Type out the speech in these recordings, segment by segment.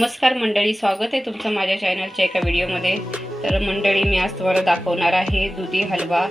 नमस्कार मंडळी स्वागत आहे तुमचं माझ्या चॅनलच्या एका व्हिडिओमध्ये तर मंडळी मी आज तुम्हाला दाखवणार आहे दुधी हलवा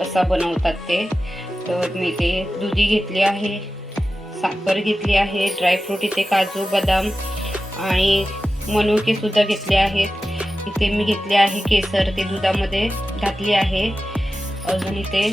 कसा बनवतात ते. तर मी ते दुधी घेतली आहे साखर घेतली आहे ड्रायफ्रूट इथे काजू बदाम आणि मनुकेसुद्धा घेतले आहेत. इथे मी घेतले आहे केसर ते दुधामध्ये घातली आहे. अजून इथे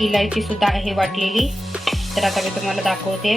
इलायचीसुद्धा आहे वाटलेली. तर आता मी तुम्हाला दाखवते.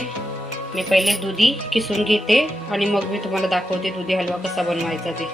मी पहिले दुधी किसून घेते आणि मग मी तुम्हाला दाखवते दुधी हलवा कसा बनवायचा ते.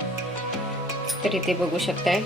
तर इथे बघू शकताय.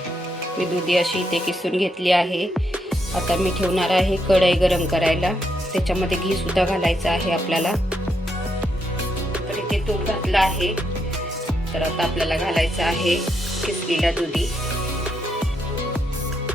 मी दुधी अशी इथे किसून घेतली आहे. आता मी ठेवणार आहे कढई गरम करायला. त्याच्यामध्ये घी सुद्धा घालायचं आहे आपल्याला. तर इथे तूप घातलं आहे. तर आता आपल्याला घालायचं आहे किसलेला दुधी.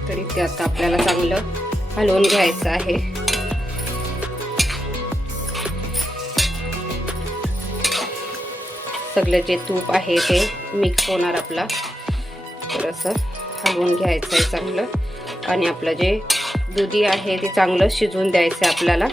तर इथे आता आपल्याला चांगलं हलवून घ्यायचं आहे. सगळं जे तूप आहे ते मिक्स होणार आपला. तर असं हलवून घ्यायचं आहे चांगलं. आणि आपलं जे दुधी आहे ते चांगलं शिजवून द्यायचं आहे आपल्याला.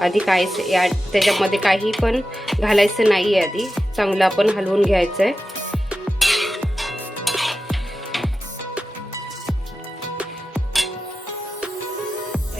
आधी काहीच या त्याच्यामध्ये काही पण घालायचं नाही आहे आधी. चांगलं आपण हलवून घ्यायचं आहे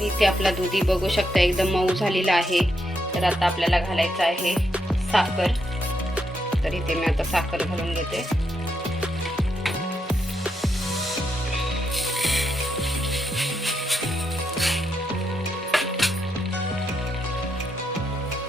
इथे आपला दुधी बघू शकता एकदम मऊ झालेला आहे. तर आता आपल्याला घालायचं आहे साखर. तर इथे मी आता साखर घालून घेते.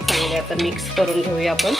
चांगले आता मिक्स करून घेऊया आपण.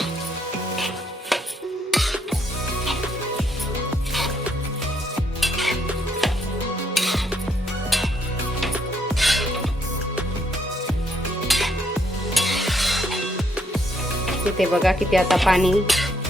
तिथे बघा किती आता पाणी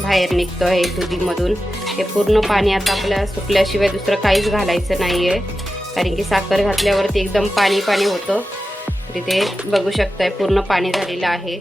बाहेर निघतो आहे दुधीमधून. ते पूर्ण पाणी आता आपल्या सुकल्याशिवाय दुसरं काहीच घालायचं नाही आहे कारण की साखर घातल्यावरती एकदम पाणी पाणी होतं. तरी ते बघू शकताय पूर्ण पाणी झालेलं आहे.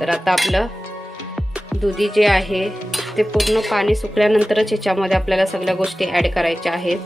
तर आता आपलं दुधी जे आहे ते पूर्ण पाणी सुकल्यानंतरच ह्याच्यामध्ये आपल्याला सगळ्या गोष्टी ॲड करायच्या आहेत.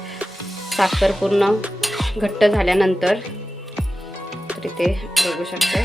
साखर पूर्ण घट्ट झाल्यानंतर तरी ते बघू शकताय.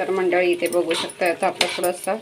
तर मंडळी इथे बघू शकता आता आपलं थोडंसं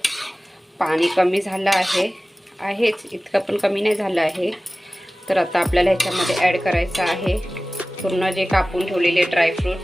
पाणी कमी झालं आहे. आहेच इतकं पण कमी नाही झालं आहे. तर आता आपल्याला ह्याच्यामध्ये ॲड करायचं आहे. पूर्ण जे कापून ठेवलेले ड्रायफ्रूट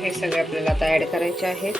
हे सगळे आपल्याला आता ॲड करायचे आहेत.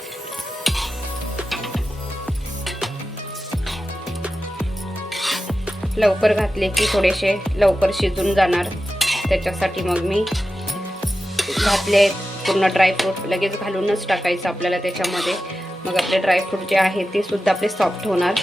लवकर घातले की थोडेसे लवकर शिजून जाणार. त्याच्यासाठी मग मी घातले आहेत पूर्ण ड्रायफ्रूट लगेच घालूनच टाकायचं आपल्याला त्याच्यामध्ये. मग आपले ड्रायफ्रूट जे आहे ते सुद्धा आपले सॉफ्ट होणार.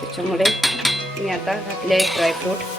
त्याच्यामुळे मी आता घातले आहेत ड्रायफ्रूट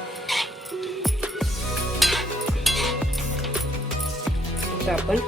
आपण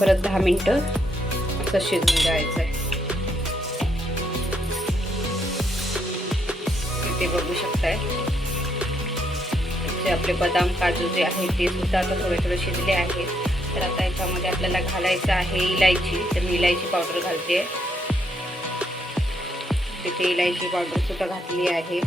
परत दहा मिनटं असं शिजवून द्यायचं आहे. ते बघू शकताय. जे आपले बदाम काजू जे आहे ते सुद्धा आता थोडे थोडे शिजले आहेत. तर आता याच्यामध्ये आपल्याला घालायचं आहे इलायची. तर मी इलायची पावडर घालते. तिथे इलायची पावडर सुद्धा घातली आहे.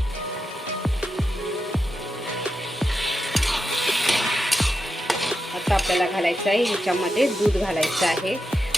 आता आपल्याला घालायचं आहे. ह्याच्यामध्ये दूध घालायचं आहे.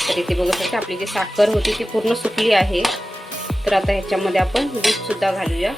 तर इथे बघत शकता आपली जी साखर होती ती पूर्ण सुकली आहे. तर आता ह्याच्यामध्ये आपण दूधसुद्धा घालूया.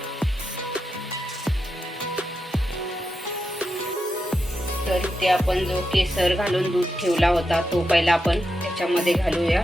तर इथे आपण जो केसर घालून दूध ठेवला होता तो पहिला आपण त्याच्यामध्ये घालूया.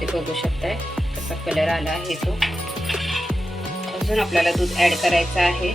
ते बघू शकताय कसा कलर आला आहे तो. अजून आपल्याला दूध ऍड करायचं आहे.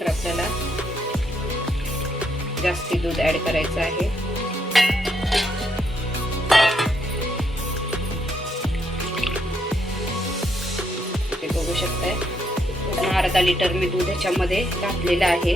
तर आपल्याला जास्ती दूध ऍड करायचं आहे. लिटर मी दूध ह्याच्यामध्ये घातलेलं आहे.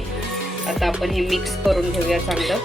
आता आपण हे मिक्स करून घेऊया चांगलं.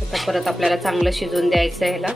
आता परत आपल्याला चांगलं शिजवून द्यायचं ह्याला.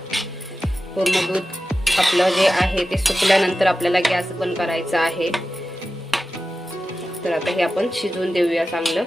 पूर्ण दूध आपलं जे आहे ते सुकल्यानंतर आपल्याला गॅस बंद करायचा आहे. तर आता हे आपण शिजवून देऊया चांगलं.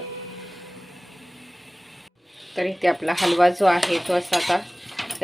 तर इथे आपला हलवा जो आहे तो असा आता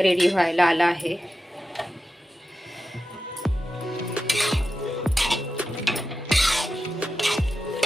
रेडी व्हायला आला आहे.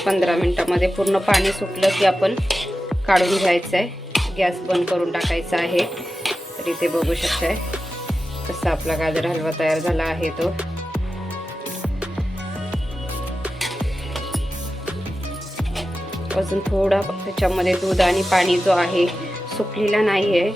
पंधरा मिनटामध्ये पूर्ण पाणी सुटलं की आपण काढून घ्यायचं आहे गॅस बंद करून टाकायचा आहे. तर इथे बघू शकताय कसा आपला गाजर हलवा तयार झाला आहे तो. अजून थोडा त्याच्यामध्ये दूध आणि पाणी जो आहे सुकलेला नाही आहे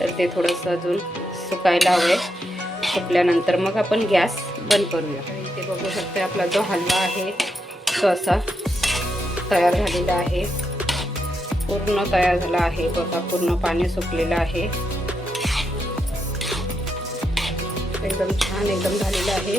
तर ते थोडंसं अजून सुकायला हवं आहे सुकल्यानंतर मग आपण गॅस बंद करूया. इथे बघू शकते आपला जो हलवा आहे तो असा तयार झालेला आहे. पूर्ण तयार झाला आहे. बघा पूर्ण पाणी सुकलेलं आहे. एकदम छान एकदम झालेलं आहे.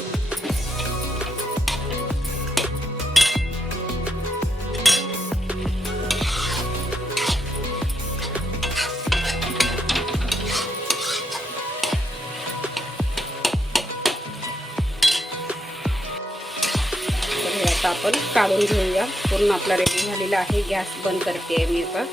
आता आपण काढून घेऊया. पूर्ण आपला रेडी झालेला आहे. गॅस बंद करते आहे मी आता.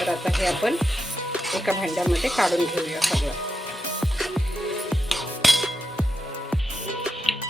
तर आता हे आपण एका भांड्यामध्ये काढून घेऊया सगळं.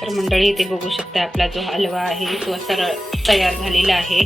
तर मंडळी इथे बघू शकता आपला जो हलवा आहे तो असा तयार झालेला आहे.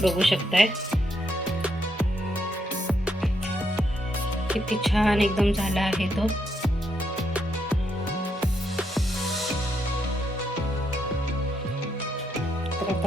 बघू शकताय. किती छान एकदम झाला आहे तो.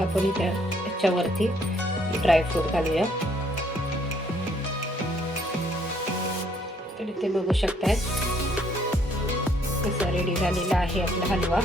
आता आपण त्या ह्याच्यावरती ड्रायफ्रूट घालूया. तर इथे बघू शकताय कसा रेडी झालेला आहे आपला हलवा.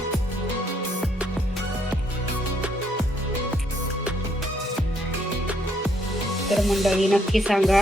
तर मंडळी नक्की सांगा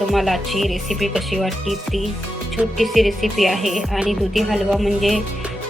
तुम्हाला ची रेसिपी कशी वाटली? ती छोटीशी रेसिपी आहे आणि दुधी हलवा म्हणजे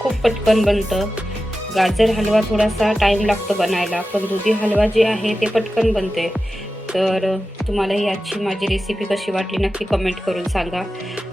खूप पटकन बनतं. गाजर हलवा थोडासा टाईम लागतो बनायला. पण दुधी हलवा जे आहे ते पटकन बनते तर तुम्हाला ही आजची माझी रेसिपी कशी वाटली नक्की कमेंट करून सांगा.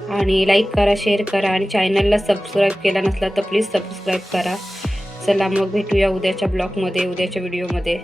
आणि लाईक करा शेअर करा आणि चॅनलला सबस्क्राईब केला नसला तर प्लीज सबस्क्राईब करा. चला मग भेटूया उद्याच्या ब्लॉगमध्ये उद्याच्या व्हिडिओमध्ये